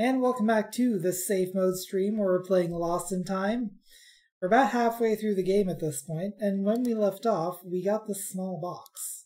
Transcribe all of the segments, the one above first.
And welcome back to the safe mode stream where we're playing Lost in Time. We're about halfway through the game at this point, and when we left off, we got this small box.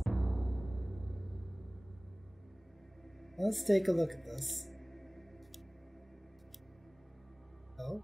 Let's take a look at this. Oh.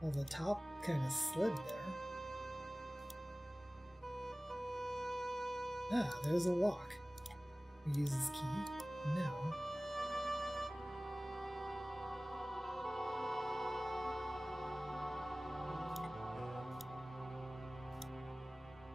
Well, the top kind of slid there. Ah, there's a lock. We use this key. No.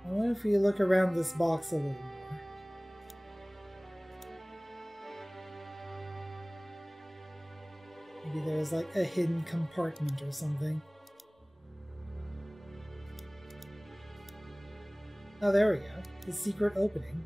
I wonder if we look around this box a little more. Maybe there's like a hidden compartment or something. Oh, there we go. The secret opening.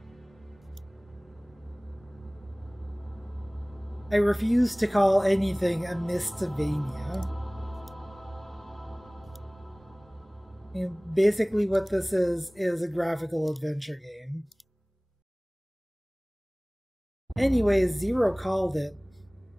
I refuse to call anything a mean, basically what this is, is a graphical adventure game. Anyway, Zero called it.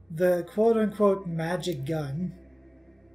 The quote-unquote magic gun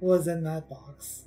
was in that box.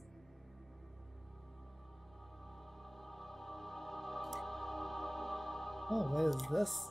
Oh, what is this?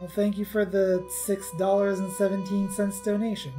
Well, thank you for the $6.17 donation.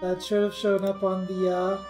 That should have shown up on the, uh,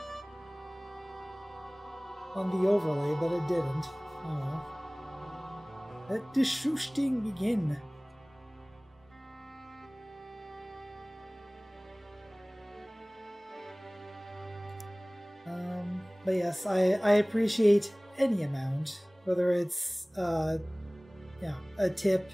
on the overlay, but it didn't. Oh well. Let the shooting begin. But yes, I, I appreciate any amount, whether it's uh, yeah, a tip,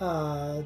uh,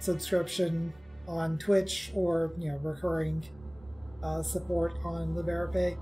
subscription on Twitch, or you know recurring uh, support on LiberaPay.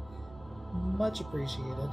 Much appreciated.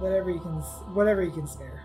Whatever you can, whatever you can spare.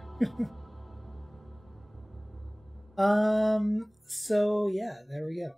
um. So yeah, there we go.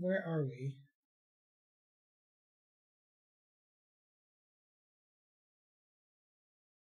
Where are we?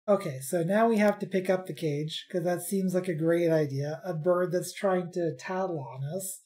Okay, so now we have to pick up the cage, because that seems like a great idea. A bird that's trying to tattle on us.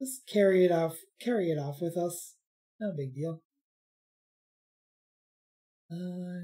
Just carry it off carry it off with us. No big deal. Uh,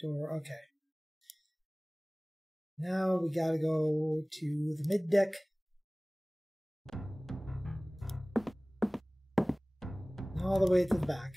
door, okay. Now we gotta go to the mid deck. All the way to the back.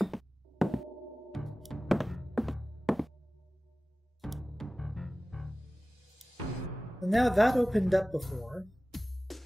So now that opened up before,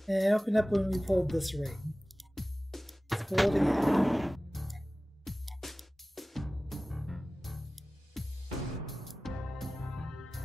and it opened up when we pulled this ring. Let's pull it again.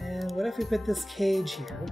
And what if we put this cage here?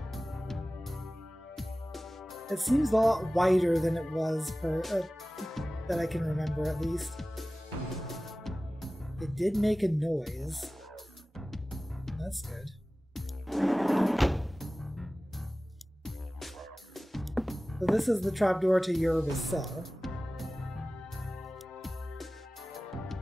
It seems a lot wider than it was per, uh, that I can remember at least. It did make a noise. That's good. So this is the trapdoor to Yoruba's cell.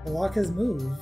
The lock has moved.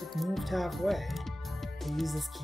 It moved halfway. We use this key.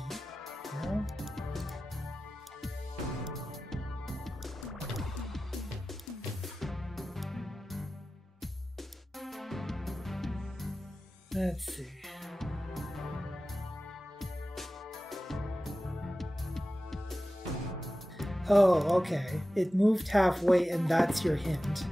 Okay. It moved halfway and that's your hint.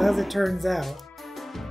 As it turns out,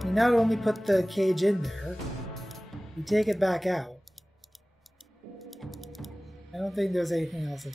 you not only put the cage in there, you take it back out. I don't think there's anything else.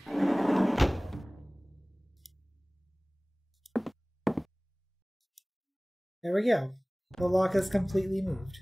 There we go. The lock has completely moved.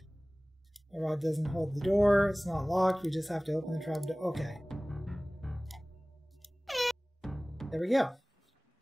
The rod doesn't hold the door, it's not locked, we just have to open the trap door. Okay. There we go.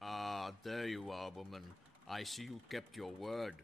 Ah, there you are, woman. I see you kept your word.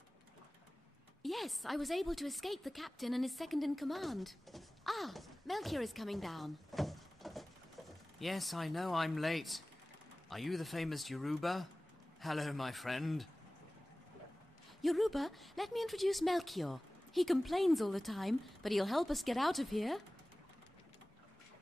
Yes, I was able to escape the captain and his second in command. Ah, Melchior is coming down. Yes, I know I'm late. Are you the famous Yoruba? Hello, my friend. Yoruba, let me introduce Melchior. He complains all the time, but he'll help us get out of here.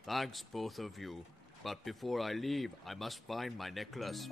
Thanks, both of you. But before I leave, I must find my necklace.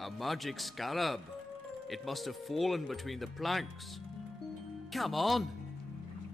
A magic scarab. It must have fallen between the planks. Come on!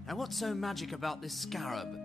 Now, what's so magic about this scarab?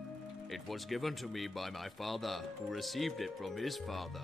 It was given to me by my father, who received it from his father.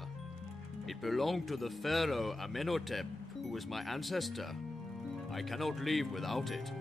It belonged to the pharaoh Amenhotep, who was my ancestor. I cannot leave without it.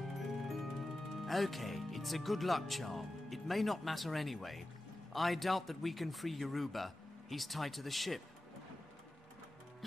Okay, it's a good luck charm. It may not matter anyway. I doubt that we can free Yoruba. He's tied to the ship.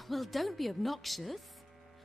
Well, don't be obnoxious.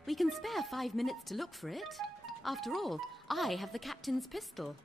We can spare five minutes to look for it. After all, I have the captain's pistol.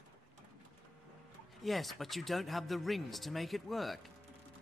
Yes, but you don't have the rings to make it work.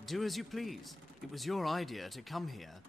Do as you please. It was your idea to come here.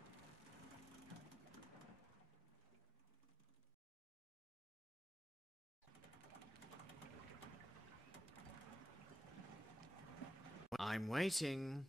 I'm waiting.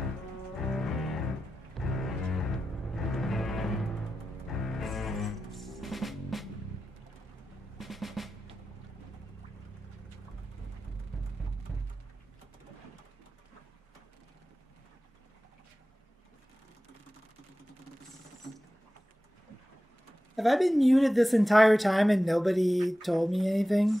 Have I been muted this entire time and nobody told me anything?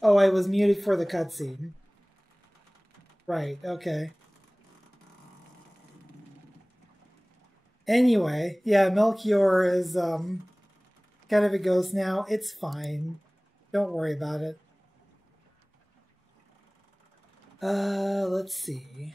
Oh, I was muted for the cutscene. Right, okay. Anyway, yeah, Melchior is um kind of a ghost now. It's fine. Don't worry about it. Uh, let's see.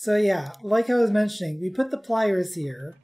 So yeah, like I was mentioning, we put the pliers here,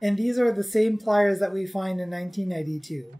and these are the same pliers that we find in 1992.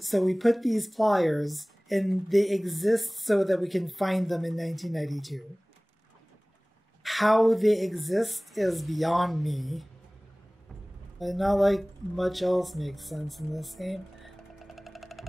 So we put these pliers, and they exist so that we can find them in 1992. How they exist is beyond me. And not like much else makes sense in this game.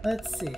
Let's see.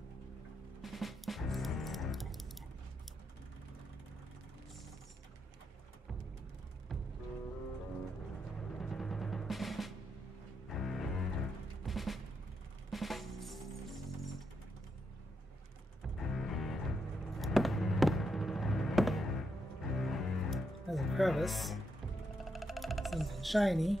Shiny.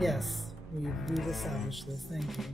Yes, we've, established this. Thank you.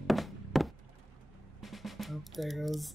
Oh, there goes.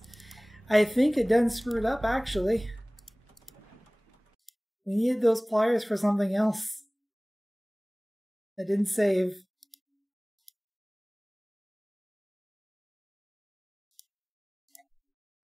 I think it done screwed up, actually. We needed those pliers for something else. I didn't save.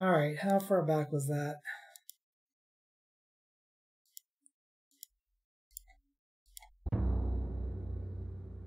Alright, how far back was that?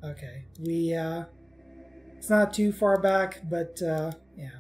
Okay, we, uh, it's not too far back, but, uh, yeah.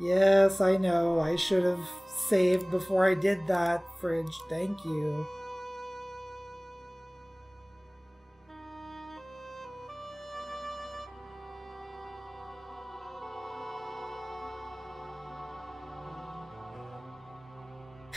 Yes, I know. I should have saved before I did that, Fridge. Thank you.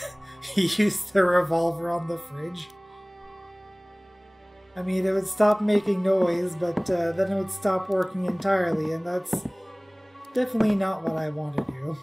he used the revolver on the fridge. I mean, it would stop making noise, but uh, then it would stop working entirely, and that's definitely not what I want to do.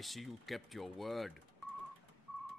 I see you kept your word.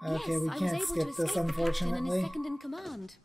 Okay, yes, we I was can't able skip to this, escape the captain and his second in command.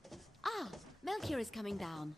Ah, Melchior is coming down.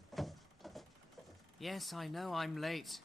Yes, I know I'm late.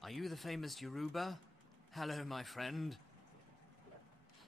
Are you the famous Yoruba? Hello, my friend.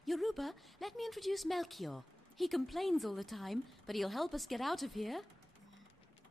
Yoruba, let me introduce Melchior. He complains all the time, but he'll help us get out of here.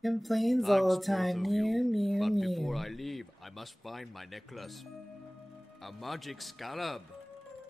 Complains all the time. of you. Mew, mew, but mew. before I leave, I must find my necklace. A magic scarab.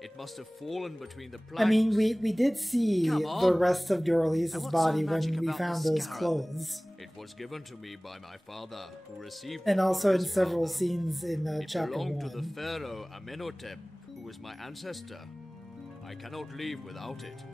It must have fallen between the planks. I mean, we, we did see the rest of And Doralice's what's so body when we found those clothes. It was given to me by my father, who received And also in several father. scenes in uh, It chapter belonged to the pharaoh Amenhotep, who was my ancestor. I cannot leave without it.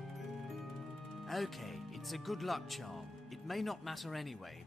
Okay, it's a good luck charm. It may not matter anyway.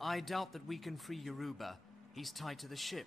I doubt that we can free Yoruba. He's tied to the ship.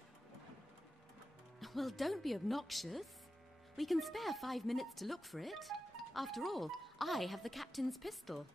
Well, don't be obnoxious. We can spare five minutes to look for it. After all, I have the captain's pistol.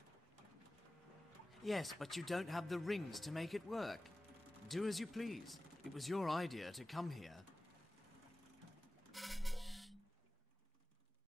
Yes, but you don't have the rings to make it work. Do as you please. It was your idea to come here.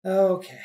Okay.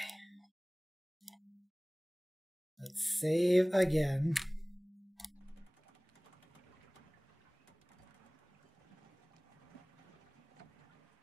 Let's save again.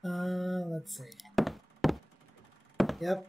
Uh, let's see. Yep.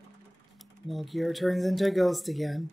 Melchior turns into a ghost again.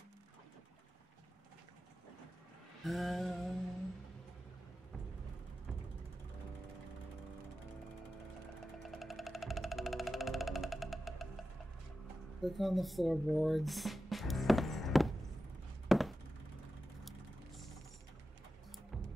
Uh, click on the floorboards.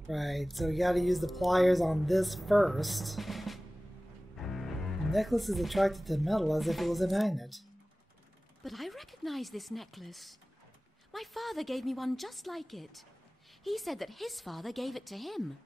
Right, so you gotta use the pliers on this first. The necklace is attracted to metal as if it was a magnet. But I recognize this necklace. My father gave me one just like it. He said that his father gave it to him.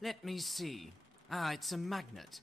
Let me see. Ah, it's a magnet.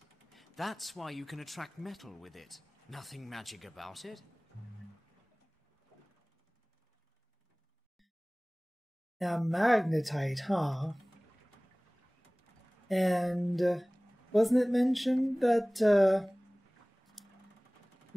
That's why you can attract metal with it. Nothing magic about it. Now, magnetite, huh? And uh, wasn't it mentioned that uh,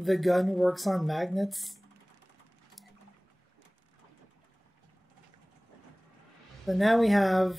the gun works on magnets? So now we have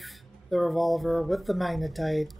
the revolver with the magnetite.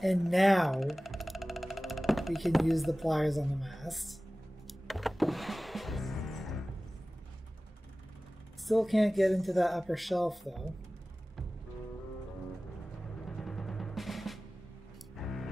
And now we can use the pliers on the mast. Still can't get into that upper shelf though.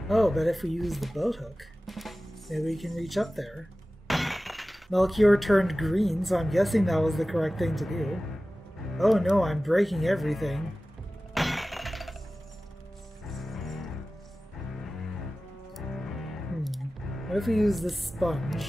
Oh, but if we use the boat hook, maybe we can reach up there. Melchior turned green, so I'm guessing that was the correct thing to do. Oh no, I'm breaking everything. Hmm. What if we use this sponge?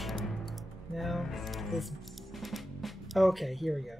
No, this. Okay, here we go.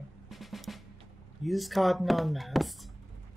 Use cotton on mast.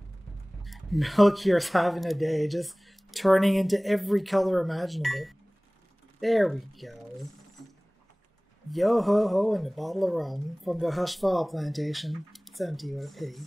Melchior's having a day, just turning into every color imaginable. There we go. Yo ho ho and a bottle of rum from the Hushfall plantation. It's empty, what a pity.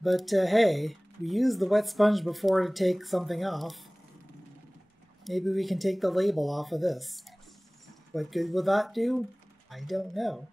But uh, hey, we used the wet sponge before to take something off. Maybe we can take the label off of this. What good will that do? I don't know.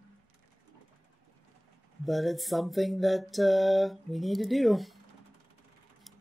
But it's something that uh, we need to do.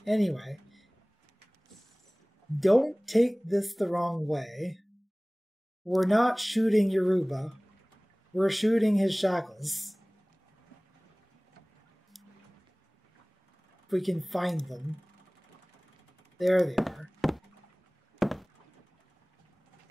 Anyway, don't take this the wrong way. We're not shooting Yoruba. We're shooting his shackles. If we can find them. There they are.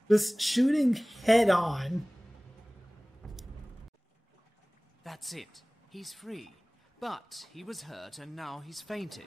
This shooting head on. That's it. He's free. But he was hurt and now he's fainted.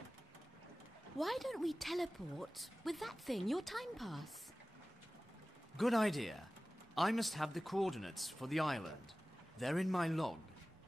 Why don't we teleport with that thing, your time pass? Good idea. I must have the coordinates for the island. They're in my log.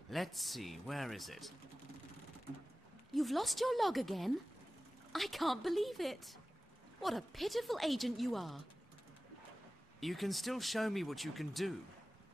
Let's see, where is it? You've lost your log again? I can't believe it. What a pitiful agent you are. You can still show me what you can do.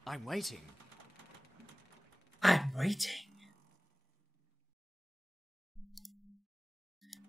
I'm waiting. I'm waiting.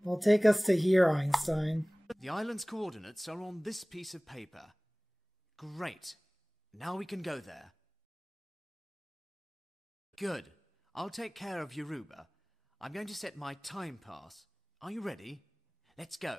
Well, take us to here, Einstein. The island's coordinates are on this piece of paper. Great. Now we can go there. Good. I'll take care of Yoruba. I'm going to set my time pass. Are you ready? Let's go.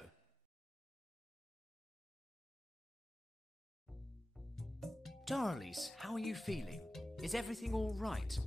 Doralice, how are you feeling? Is everything all right?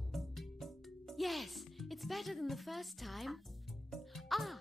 Yes, it's better than the first time. Ah,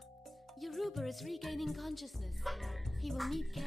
Yoruba is regaining consciousness. He will need care.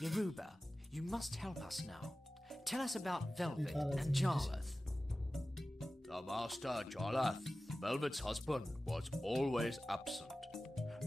Yoruba, you must help us now. Tell us about Velvet Velvet. and Jarlath. The master, Jarlath, Velvet's husband, was always absent.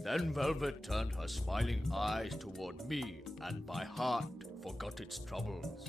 Then Velvet turned her smiling eyes toward me, and my heart forgot its troubles.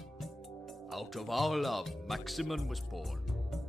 Out of our love, Maximin was born.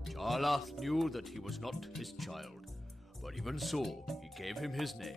Jarlath knew that he was not his child, but even so, he gave him his name,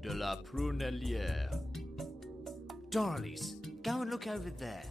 de la Prunelliere. Doralice, go and look over there.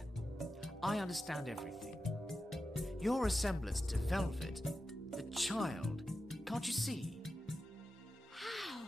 I understand everything. Your resemblance to Velvet, the child, can't you see? How?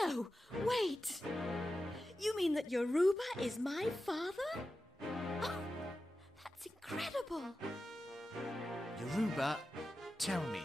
No, wait! You mean that Yoruba is my father? Oh, that's incredible! Yoruba, tell me,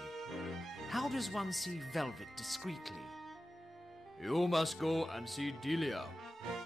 how does one see Velvet discreetly? You must go and see Delia.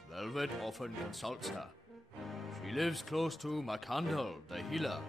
Velvet often consults her. She lives close to Makandal, the healer.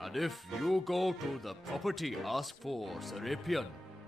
And if you go to the property, ask for Serapion.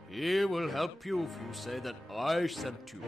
He will help you if you say that I sent you.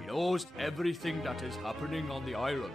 He knows everything that is happening on the island.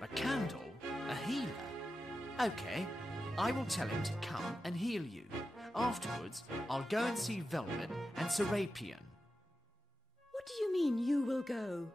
Makandal? A healer? Okay, I will tell him to come and heal you. Afterwards, I'll go and see Velvet and Serapion. What do you mean you will go?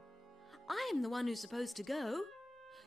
I am the one who's supposed to go.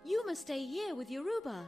You must stay here with Yoruba.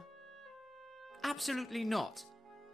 Absolutely not.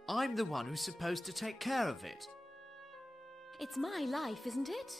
I'm the one who's supposed to take care of it. It's my life, isn't it?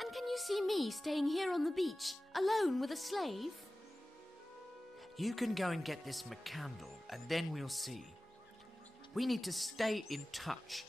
And can you see me staying here on the beach, alone with a slave? You can go and get this Makandal, and then we'll see. We need to stay in touch.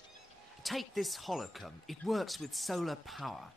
Take this holocom, it works with solar power.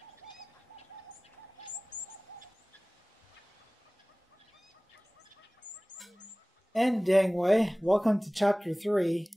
And Dangway, welcome to chapter 3.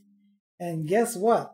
And guess what?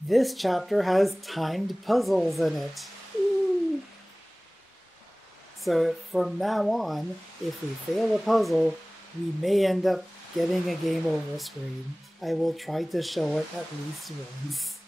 This chapter has timed puzzles in it. So from now on, if we fail a puzzle, we may end up getting a game over screen. I will try to show it at least once.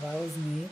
That was neat.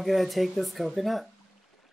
Not gonna take this coconut.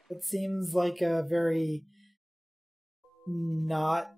It seems like a very not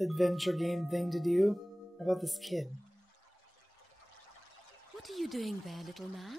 adventure game thing to do. How about this kid? What are you doing there, little man?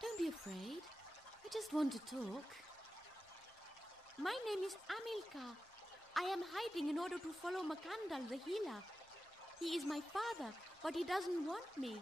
Don't be afraid. I just want to talk. My name is Amilcar. I am hiding in order to follow Makandal, the healer. He is my father, but he doesn't want me.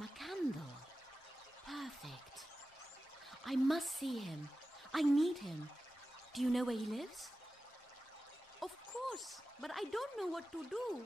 Makandal. Perfect. I must see him. I need him. Do you know where he lives? Of course, but I don't know what to do.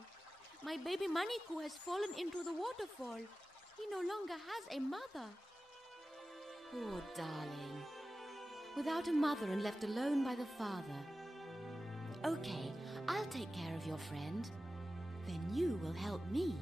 My baby Maniku has fallen into the waterfall. He no longer has a mother. Poor darling. Without a mother and left alone by the father. Okay, I'll take care of your friend. Then you will help me.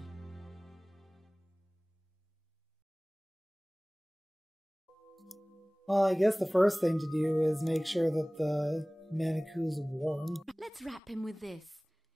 Well, I guess the first thing to do is make sure that the Maniku's warm. Let's wrap him with this.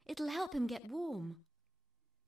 It'll help him get warm.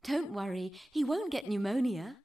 Don't worry, he won't get pneumonia.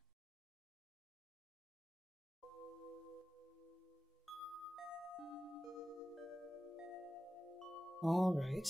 Alright.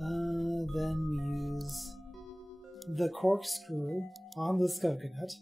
Uh, then we use the corkscrew on this coconut.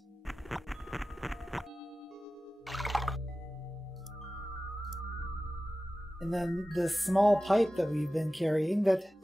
And then the small pipe that we've been carrying that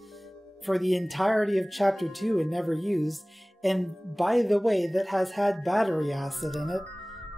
for the entirety of chapter 2 and never used, and by the way, that has had battery acid in it.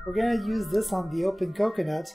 We're going to use this on the open coconut.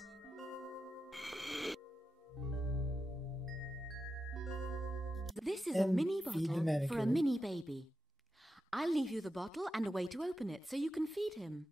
This is a mini bottle for a mini baby. I'll leave you the bottle and a way to open it so you can feed him.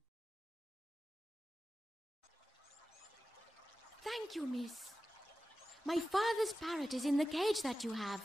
Thank you, miss. My father's parrot is in the cage that you have.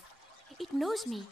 It knows me.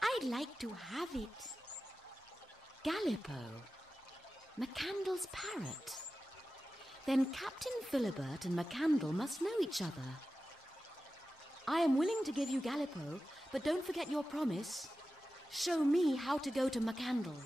I'd like to have it. Gallipo. Makandal's parrot. Then Captain Philibert and Makandal must know each other. I am willing to give you Gallipo, but don't forget your promise. Show me how to go to Makandal.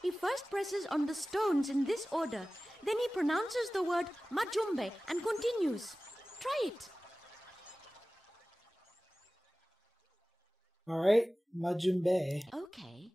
He first presses on the stones in this order, then he pronounces the word Majumbe and continues. Try it. Alright, Majumbe. Okay.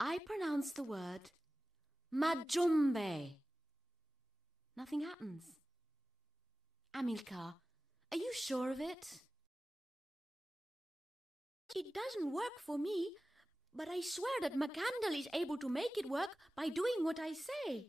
I pronounce the word Majumbe. Nothing happens. Amilcar, are you sure of it? It doesn't work for me, but I swear that Makandal is able to make it work by doing what I say.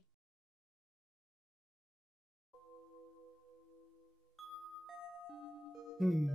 Hmm.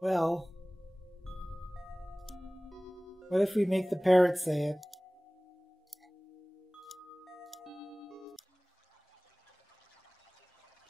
Well, what if we make the parrot say it?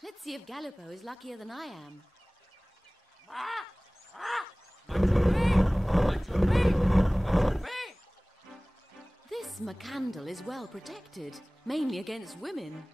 Let's see if Gallipo is luckier than I am. This Makandal is well protected, mainly against women.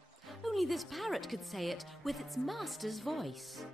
Only this parrot could say it with its master's voice.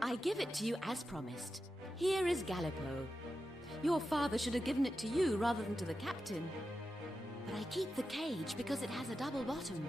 I give it to you as promised. Here is Gallipo. Your father should have given it to you rather than to the captain. But I keep the cage because it has a double bottom.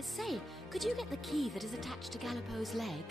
Say, could you get the key that is attached to Gallipo's leg?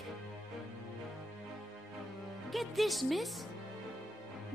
Get this, miss.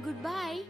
Goodbye.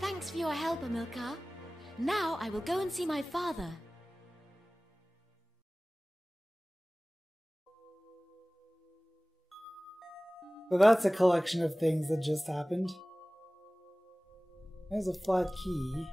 Thanks for your help, Amilcar. Now I will go and see my father. So that's a collection of things that just happened. There's a flat key.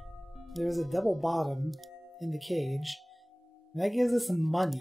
There's a double bottom in the cage. And that gives us money.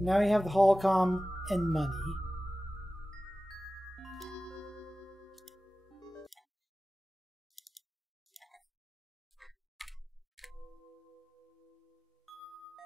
Now we have the holocom and money.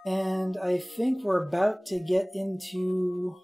And I think we're about to get into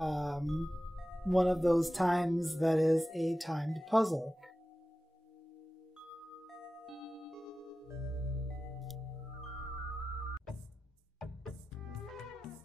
um, one of those times that is a timed puzzle.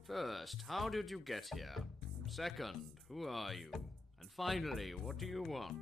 First, how did you get here? Second, who are you? And finally, what do you want?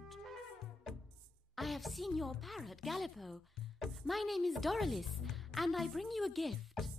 I have seen your parrot, Gallipo. My name is Doralice, and I bring you a gift.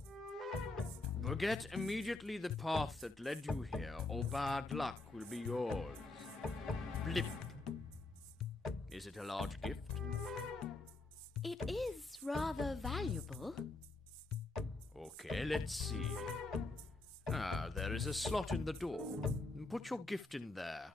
Forget immediately the path that led you here, or bad luck will be yours. Blip. Is it a large gift? It is rather valuable. Okay, let's see. Ah, there is a slot in the door. Put your gift in there.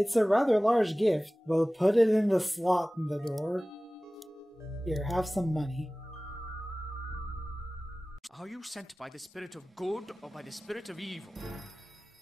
It's a rather large gift. We'll put it in the slot in the door. Here, have some money. Are you sent by the spirit of good or by the spirit of evil?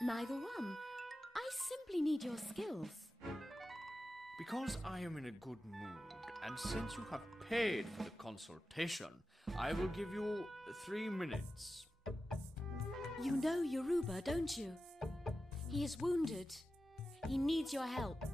Neither one. I simply need your skills. Because I am in a good mood, and since you have paid for the consultation, I will give you three minutes. You know Yoruba, don't you? He is wounded. He needs your help.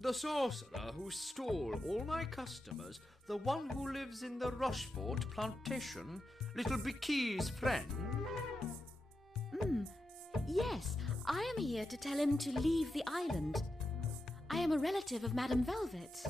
The sorcerer who stole all my customers, the one who lives in the Rochefort plantation, little Biki's friend. Hmm. Yes, I am here to tell him to leave the island. I am a relative of Madame Velvet.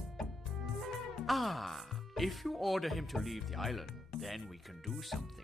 Ah, if you order him to leave the island, then we can do something.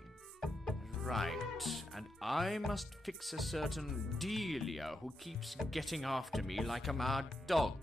Right, and I must fix a certain Delia who keeps getting after me like a mad dog.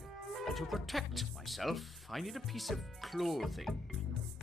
And To protect myself, I need a piece of clothing.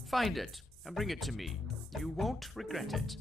Find it and bring it to me. You won't regret it.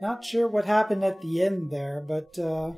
Not sure what happened at the end there, but uh,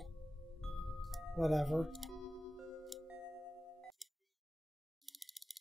whatever.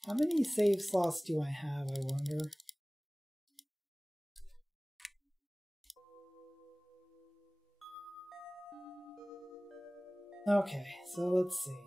How many save slots do I have, I wonder? Okay, so let's see.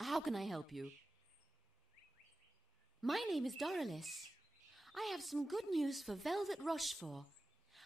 How can I help you? My name is Doralice. I have some good news for Velvet Rochefort.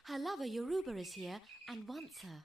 Her lover Yoruba is here and wants her.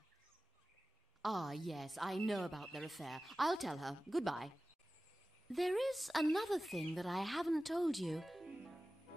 Ah, yes, I know about their affair. I'll tell her. Goodbye. There is another thing that I haven't told you.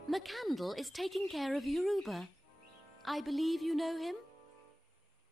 Makandal is taking care of Yoruba. I believe you know him?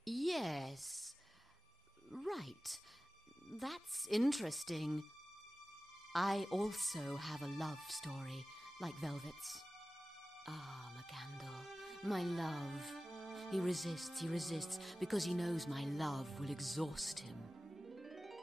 Yes. Right. That's interesting. I also have a love story, like Velvet's. Ah, Makandal, my love. He resists, he resists, because he knows my love will exhaust him.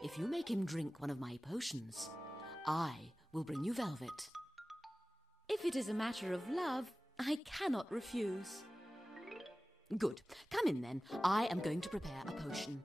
If you make him drink one of my potions, I will bring you Velvet. If it is a matter of love, I cannot refuse. Good. Come in then. I am going to prepare a potion.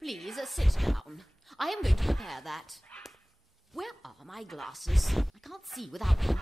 Please uh, sit down. I am going to prepare that. Where are my glasses? I can't see without them.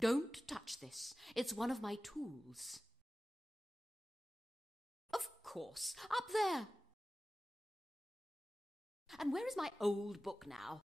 Don't touch this. It's one of my tools. Of course, up there. And where is my old book now?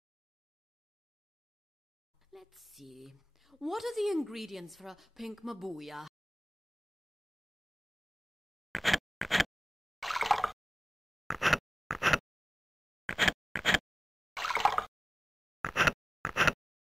Let's see. What are the ingredients for a pink mabuya?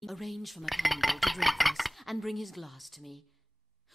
Arrange for Makandal to drink this and bring his glass to me.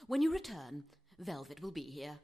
When you return, Velvet will be here.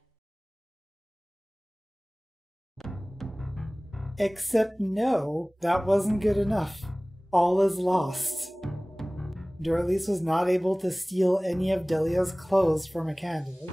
Except no, that wasn't good enough. All is lost. Doralice was not able to steal any of Delia's clothes from a candle.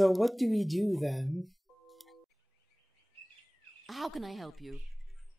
So what do we do then? How can I help you?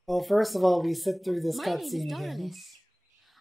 Well, first of all, we sit through this My name is cutscene again.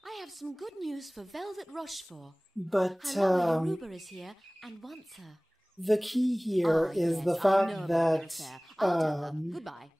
I have some good news for Velvet Rochefort. But um, Yoruba is here and wants her. the key here Ah, is yes, the fact that affair. I'll tell her. um, Goodbye.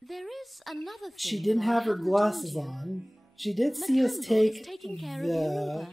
There is another thing. she didn't have her glasses on. She did see us take is taking care of the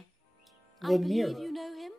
the mirror. you know him.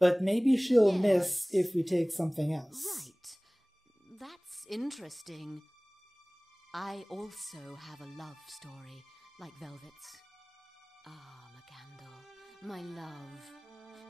But maybe she'll miss if we take something else. Right. That's interesting. I also have a love story, like Velvet's. Ah, Makandal, my love.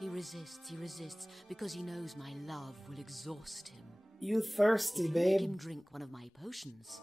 He resists, he resists, because he knows my love will exhaust him. You thirsty, If you make him drink one of my potions,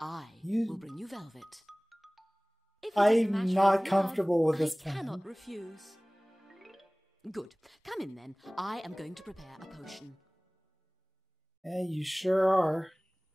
I You- will bring you Velvet. If it is a I'm not love, comfortable with this I plan. cannot refuse. Good. Come in then. I am going to prepare a potion. Yeah, you sure are.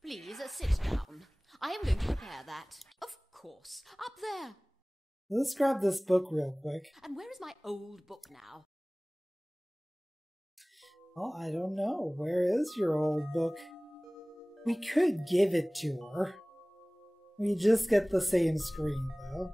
Please uh, sit down. I am going to prepare that. Of course. Up there. Let's grab this book real quick. And where is my old book now? Well, I don't know. Where is your old book? We could give it to her. We just get the same screen, though.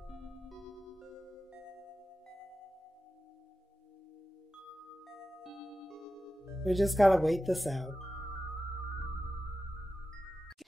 We just gotta wait this out.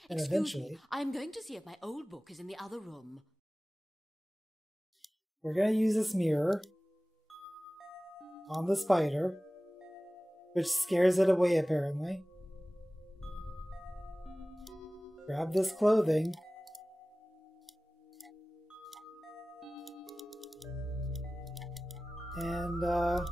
And Excuse eventually, me, I am going to see if my old book is in the other room. we're gonna use this mirror on the spider, which scares it away apparently. Grab this clothing. And, uh,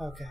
okay.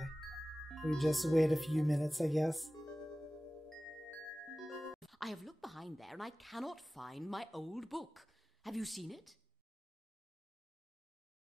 We just wait a few minutes, I guess. I have looked behind there and I cannot find my old book. Have you seen it?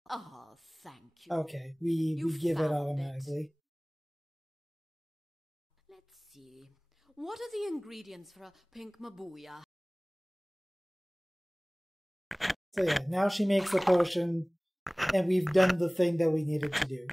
Ah, thank you. Okay, we, You we give it found it. automatically. Let's see. What are the ingredients for a pink mabuya? So yeah, now she makes a potion, and we've done the thing that we needed to do.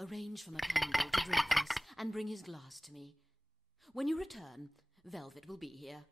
Arrange for Makandal to drink this and bring his glass to me. When you return, Velvet will be here.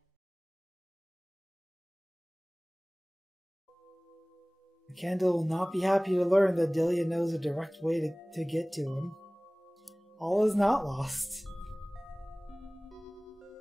The Candle will not be happy to learn that Delia knows a direct way to, to get to him. All is not lost.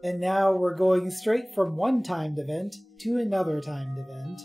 And now we're going straight from one timed event to another timed event.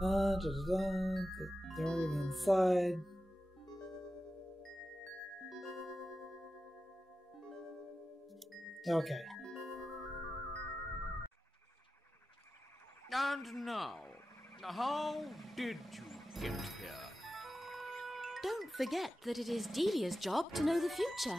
Uh, da, da, da, they're already inside. Okay. And now, how did you get here? Don't forget that it is Delia's job to know the future.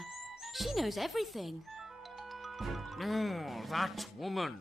She knows everything. Oh, that woman.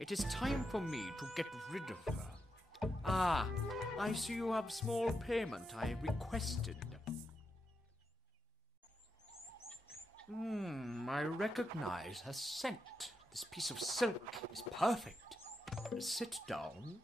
It is time for me to get rid of her. Ah, I see you have small payment I requested. Hmm, I recognize her scent. This piece of silk is perfect. Sit down.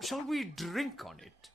Shall we drink on it?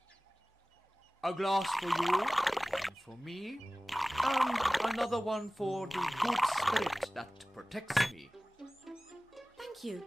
A glass for you, one for me, and another one for the good spirit that protects me. Thank you.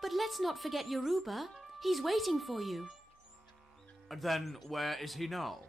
But let's not forget Yoruba. He's waiting for you. And then where is he now?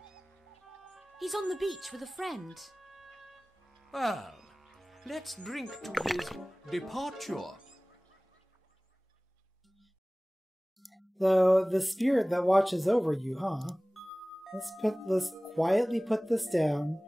He's on the beach with a friend. Well, let's drink to his departure. The the spirit that watches over you, huh? Let's put let's quietly put this down.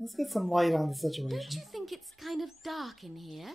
Let's get some light on the situation. Don't you think it's kind of dark in here?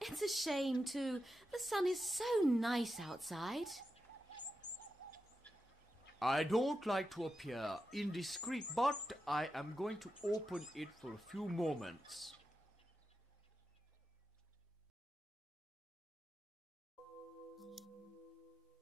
It's a shame, too. The sun is so nice outside. I don't like to appear indiscreet, but I am going to open it for a few moments.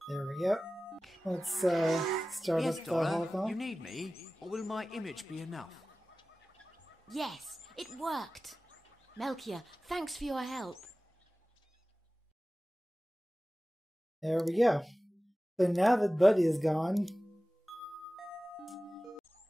There we go. Let's uh, start Yes, up the Dora, holocom. you need me, or will my image be enough? Yes, it worked. Melchior, thanks for your help. There we go. So now that Buddy is gone,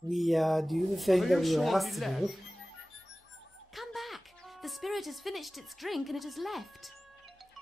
we uh, do the thing that we were asked to do. Come back. The spirit has finished its drink and it has left.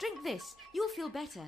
Drink this. You'll feel better.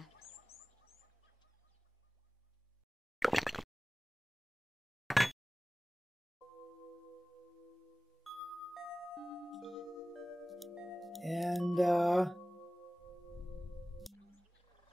And uh,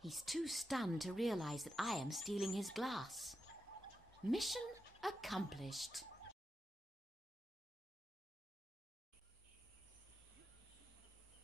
He's too stunned to realize that I am stealing his glass. Mission accomplished.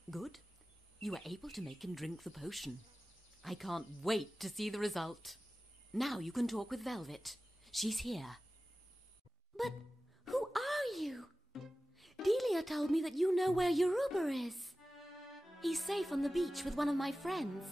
Good. You were able to make him drink the potion. I can't wait to see the result. Now you can talk with Velvet. She's here. But who are you? Delia told me that you know where Yoruba is. He's safe on the beach with one of my friends.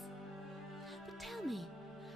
But tell me,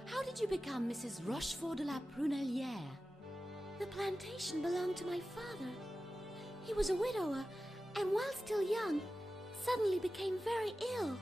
how did you become Mrs. Rochefort de la Prunellière? The plantation belonged to my father. He was a widower, and while still young, suddenly became very ill.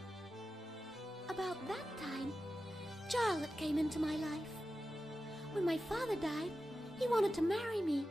About that time, Charlotte came into my life. When my father died, he wanted to marry me.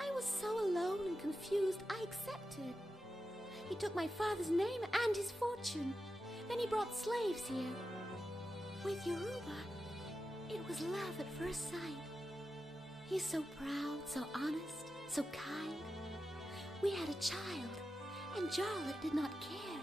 I was so alone and confused, I accepted. He took my father's name and his fortune. Then he brought slaves here. With Yoruba, it was love at first sight. He's so proud, so honest, so kind. We had a child, and Jarlath did not care.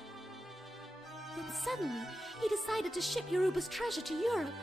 Then suddenly, he decided to ship Yoruba's treasure to Europe.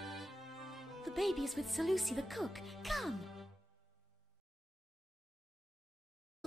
The baby is with Salusi the cook. Come!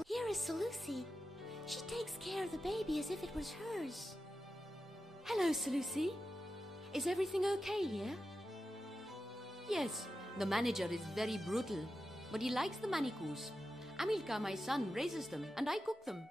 Here is Salusi. She takes care of the baby as if it was hers. Hello, Salusi. Is everything okay here? Yes, the manager is very brutal, but he likes the manikous. Amilcar, my son, raises them, and I cook them.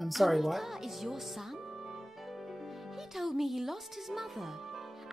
I'm sorry, what? Amilcar is your son? He told me he lost his mother.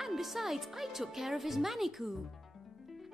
And besides, I took care of his manikou.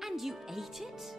And you ate it?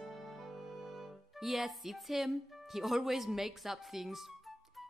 Yes, it's him. He always makes up things.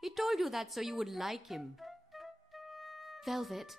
He told you that so you would like him. Velvet,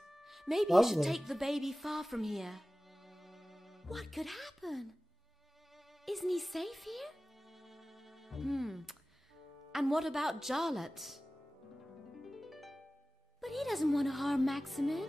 maybe you should take the baby far from here. What could happen? Isn't he safe here? Hmm. And what about Jarlath? But he doesn't want to harm Maximin.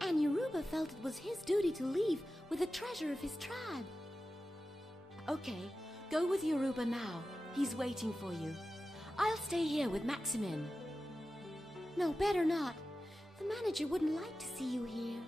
And Yoruba felt it was his duty to leave with the treasure of his tribe. Okay, go with Yoruba now. He's waiting for you. I'll stay here with Maximin. No, better not. The manager wouldn't like to see you here.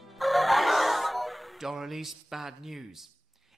Doralice, bad news.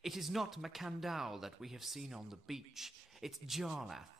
It is not Makandal that we have seen on the beach. It's Jarlath.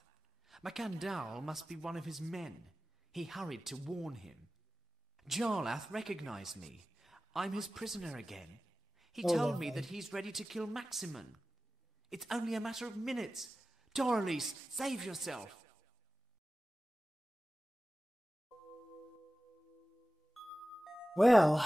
Makandal must be one of his men. He hurried to warn him. Jarlath recognized me. I'm his prisoner again. He Oh, told me that he's ready to kill Maximin. It's only a matter of minutes. Doralice, save yourself. Well,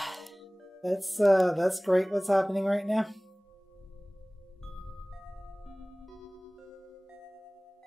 that's uh that's great what's happening right now.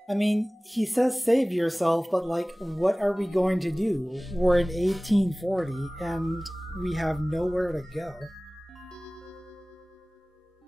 I mean, he says save yourself, but like what are we going to do? We're in 1840 and we have nowhere to go.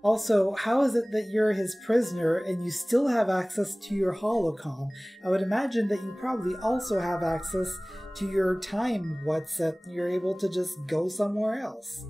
Also, how is it that you're his prisoner and you still have access to your holocom? I would imagine that you probably also have access to your time what's that you're able to just go somewhere else.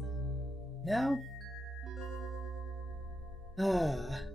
No? Ah.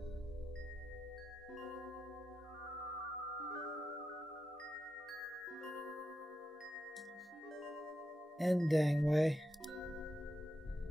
And Dangway.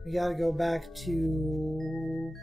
We gotta go back to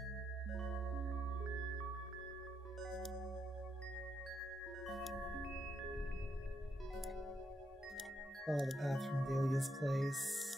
Follow the path from Delia's place.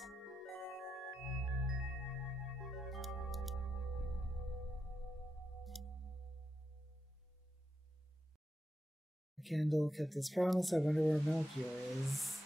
The candle kept its promise. I wonder where Melchior is.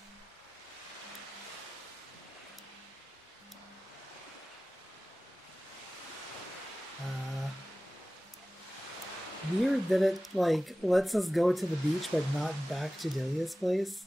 Weird that it like lets us go to the beach but not back to Delia's place.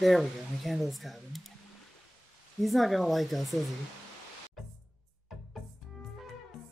There we go, Makandal's cabin. He's not gonna like us, is he?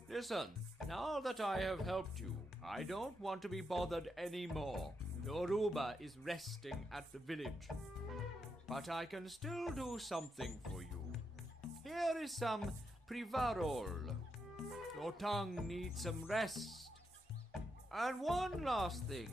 Listen, now that I have helped you, I don't want to be bothered anymore. Yoruba is resting at the village. But I can still do something for you. Here is some Privarol. Your tongue needs some rest. And one last thing.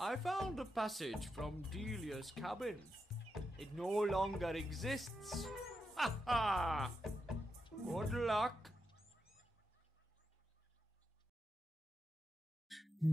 I found a passage from Delia's cabin. It no longer exists. Ha ha! Good luck.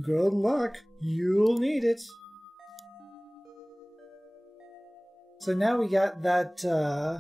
Good luck. You'll need it. So now we got that uh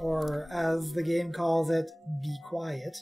or as the game calls it, be quiet.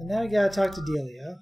And now we gotta talk to Delia.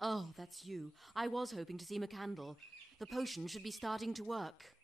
Oh, that's you. I was hoping to see Makandal. The potion should be starting to work.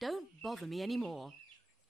Don't bother me any more.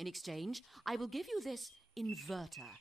In exchange, I will give you this inverter.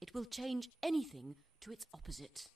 It will change anything to its opposite.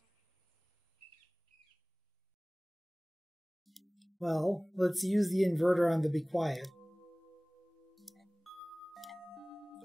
Well, let's use the inverter on the be quiet.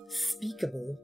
Speakable.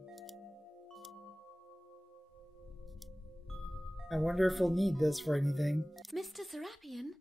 I wonder if we'll need this for anything. Mr. Serapion,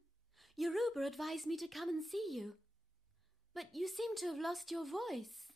Yoruba advised me to come and see you. But you seem to have lost your voice.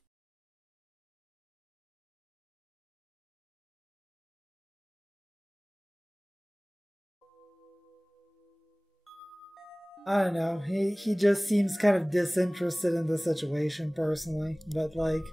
I don't know. He he just seems kind of disinterested in the situation personally, but like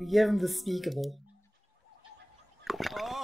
we give him the speakable. Lordy!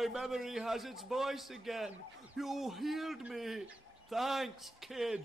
My memory has its voice again. You healed me. Thanks, kid.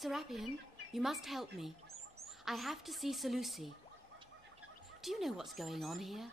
Serapion, you must help me. I have to see Salusi. Do you know what's going on here?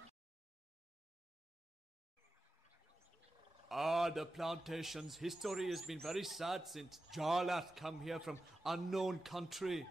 Ah, the plantation's history has been very sad since Jarlath come here from unknown country.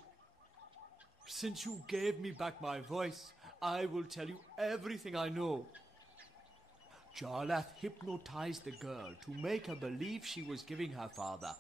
Since you gave me back my voice, I will tell you everything I know. Jarlath hypnotized the girl to make her believe she was giving her father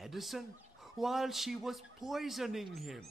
medicine while she was poisoning him.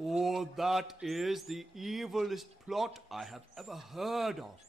Oh, that is the evilest plot I have ever heard of.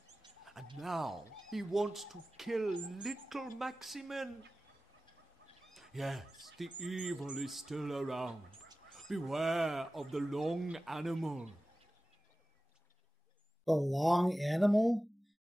And now he wants to kill little Maximin. Yes, the evil is still around. Beware of the long animal. The long animal?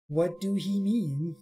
What do he mean?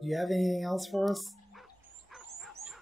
Do you have anything else for us?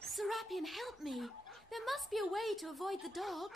Serapion, help me! There must be a way to avoid the dog.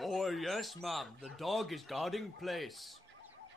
Oh, yes, ma'am. The dog is guarding place.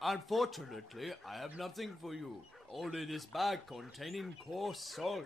Unfortunately, I have nothing for you. Only this bag containing coarse salt.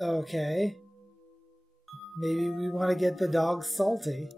Okay. Maybe we want to get the dog salty.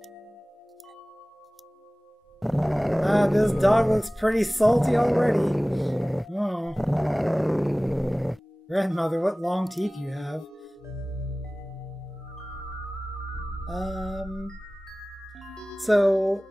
This dog looks pretty salty already. Oh. Grandmother, what long teeth you have. Um. So,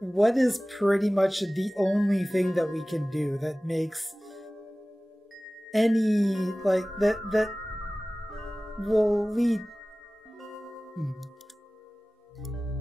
what is pretty much the only thing that we can do that makes any like that that will lead. Hmm.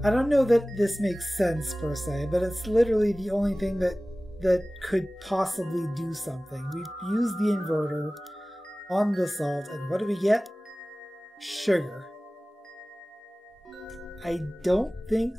I don't know that this makes sense per se, but it's literally the only thing that that could possibly do something. We use the inverter on the salt, and what do we get? Sugar. I don't think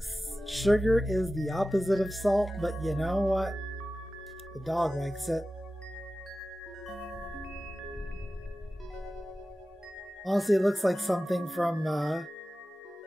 sugar is the opposite of salt, but you know what? The dog likes it. Honestly, it looks like something from uh,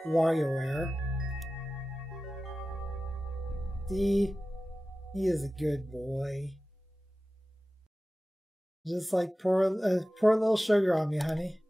WarioWare. See, he is a good boy. Just like pour, uh, pour a little sugar on me, honey.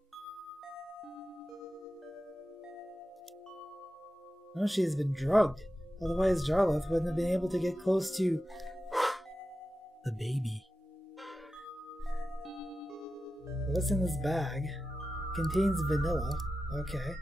No, she has been drugged. Otherwise, Jarlath wouldn't have been able to get close to the baby. What's in this bag? Contains vanilla. Okay.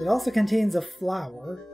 It also contains a flower.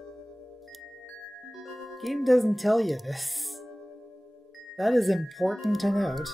Game doesn't tell you this. That is important to note.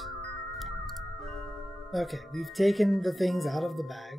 Okay, we've taken the things out of the bag.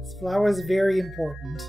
This flower is very important.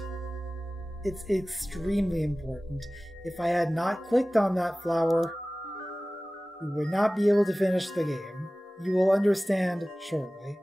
It's extremely important. If I had not clicked on that flower, we would not be able to finish the game. You will understand shortly.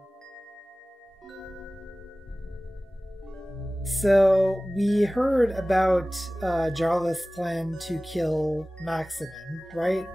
So, we heard about uh, Jarlath's plan to kill Maximin, right?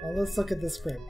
Well, let's look at this crib.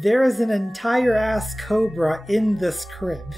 There is an entire ass cobra in this crib.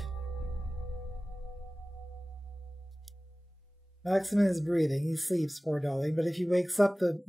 Maximin is breathing. He sleeps, poor darling. But if he wakes up, the,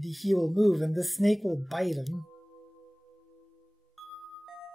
the he will move, and the snake will bite him.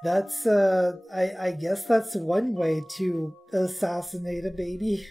That's, uh, I, I guess that's one way to assassinate a baby.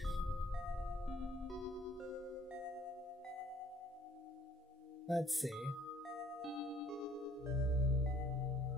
Let's see.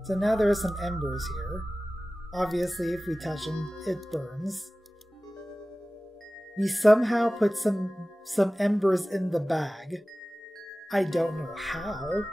So now there are some embers here. Obviously, if we touch them, it burns. We somehow put some some embers in the bag. I don't know how.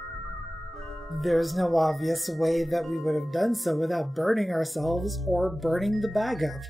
There's no obvious way that we would have done so without burning ourselves or burning the bag up.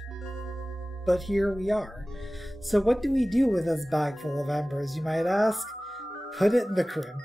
but here we are. So, what do we do with this bag full of embers, you might ask? Put it in the crib.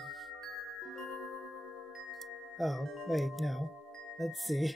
Oh, wait, no. Let's see.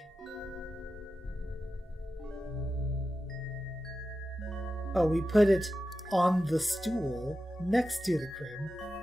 Oh, we put it on the stool next to the crib.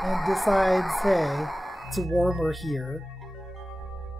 And decides, hey, it's warmer here.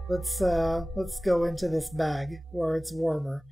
Let's uh let's go into this bag where it's warmer.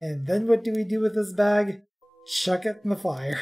And then what do we do with this bag? Chuck it in the fire.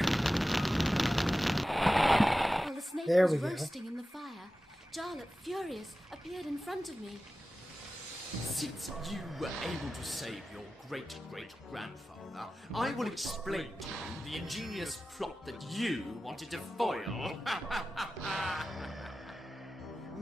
While the snake There was we go. roasting in the fire, Jarlath, furious, appeared in front of me. Since you were able to save your great great grandfather, I will explain to you the ingenious plot that you wanted to foil.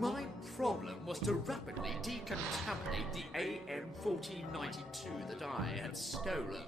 My problem was to rapidly decontaminate the AM 1492 that I had stolen.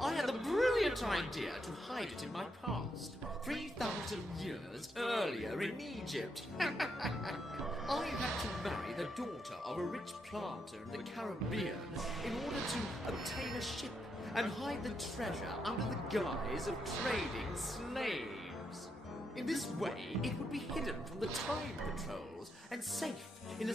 I had the brilliant idea to hide it in my past, 3,000 years earlier in Egypt. I had to marry the daughter of a rich planter in the Caribbean in order to obtain a ship and hide the treasure under the guise of trading slaves. In this way, it would be hidden from the time patrols and safe in a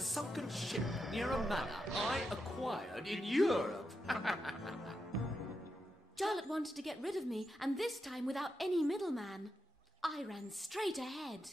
sunken ship near a manor I acquired in Europe. Jarlath wanted to get rid of me, and this time without any middleman. I ran straight ahead.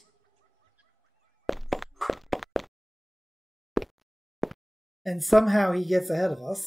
And somehow he gets ahead of us.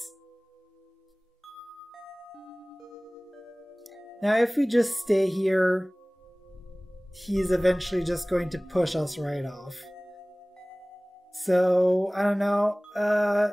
Now, if we just stay here, he's eventually just going to push us right off. So, I don't know. Uh.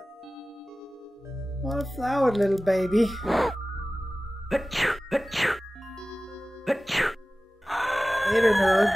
Want a flower, little baby? Later, nerd.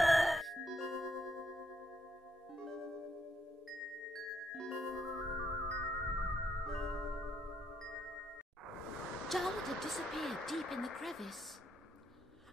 Jarlath had disappeared deep in the crevice.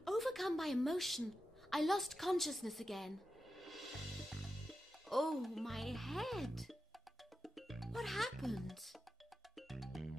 Overcome by emotion, I lost consciousness again. Oh, my head! What happened?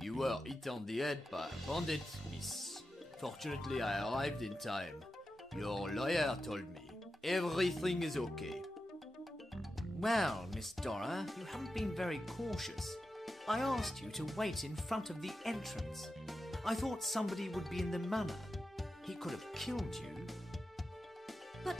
You were hit on the head by a bandit, miss. Fortunately, I arrived in time. Your lawyer told me everything is okay. Well, Miss Dora, you haven't been very cautious. I asked you to wait in front of the entrance. I thought somebody would be in the manor. He could have killed you. But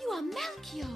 you are Melchior!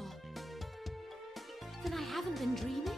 Then I haven't been dreaming?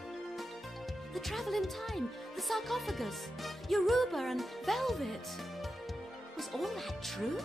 The travel in time, the sarcophagus, Yoruba and Velvet. Was all that true?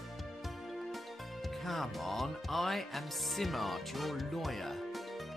Come on, I am Simart, your lawyer.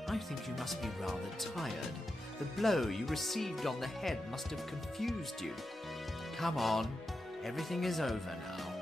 I think you must be rather tired. The blow you received on the head must have confused you. Come on, everything is over now.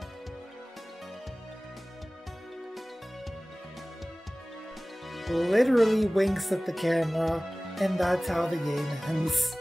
Literally winks at the camera, and that's how the game ends.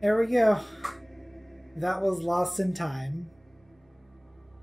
There we go. That was Lost in Time.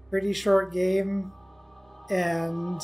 Pretty short game, and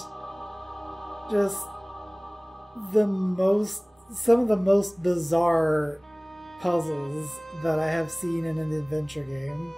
just the most, some of the most bizarre puzzles that I have seen in an adventure game.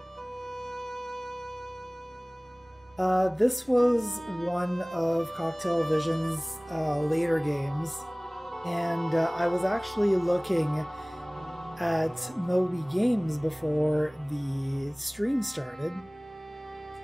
Uh, this was one of Coktel Vision's uh, later games, and uh, I was actually looking at Moby Games before the stream started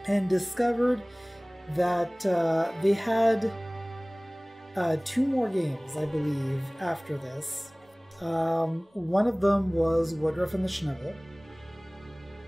and discovered that uh, they had uh, two more games, I believe, after this. Um, one of them was Woodruff and the Schnibble,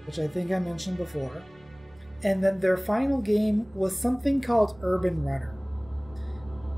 which I think I mentioned before. And then their final game was something called Urban Runner,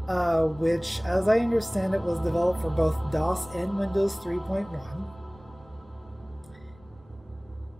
uh, which, as I understand it, was developed for both DOS and Windows 3.1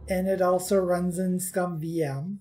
and it also runs in ScummVM.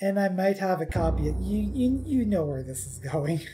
And I might have a copy. Of, you, you you know where this is going.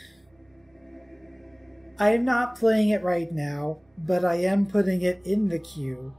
I am not playing it right now, but I am putting it in the queue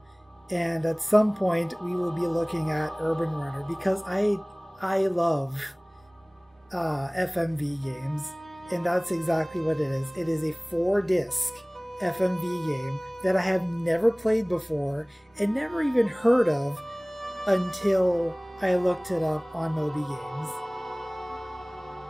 and at some point we will be looking at Urban Runner because I I love uh, FMV games, and that's exactly what it is. It is a four disc FMV game that I have never played before and never even heard of until I looked it up on Moby Games.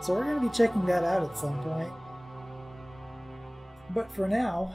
So we're going to be checking that out at some point. But for now,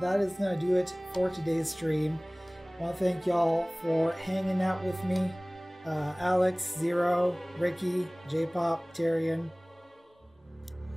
that is going to do it for today's stream. I want to thank y'all for hanging out with me. Uh, Alex, Zero, Ricky, J-Pop, Tyrion,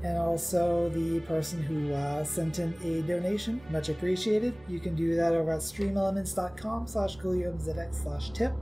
and also the person who uh, sent in a donation. Much appreciated. You can do that over at streamelements.com slash slash tip.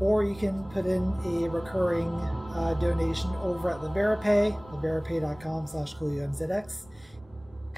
Or you can put in a recurring uh, donation over at LiberaPay, liberapay.com slash kewliomzx.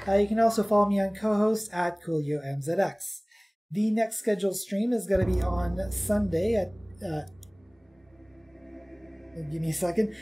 Uh, you can also follow me on co-host at kewliomzx. The next scheduled stream is going to be on Sunday at uh, give me a second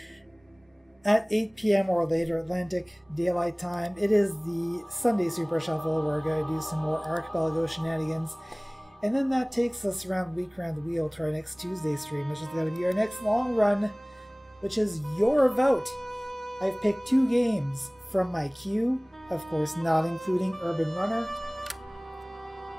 at 8 p.m. or later Atlantic Daylight Time. It is the Sunday Super Shuffle. We're going to do some more Archipelago shenanigans. And then that takes us around week around the wheel to our next Tuesday stream, which is going to be our next long run, which is your vote. I've picked two games from my queue, of course, not including Urban Runner.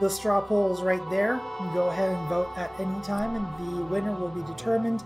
The straw poll is right there. Go ahead and vote at any time, and the winner will be determined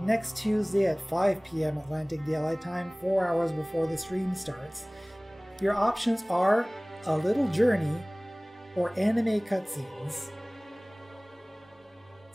next Tuesday at 5 p.m. Atlantic Daylight Time, four hours before the stream starts. Your options are A Little Journey or anime cutscenes.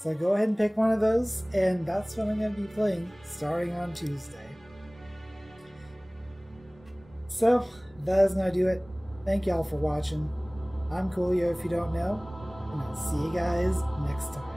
So go ahead and pick one of those, and that's what I'm going to be playing starting on Tuesday. So, that is going to do it. Thank y'all for watching. I'm Coolio if you don't know, and I'll see you guys next time.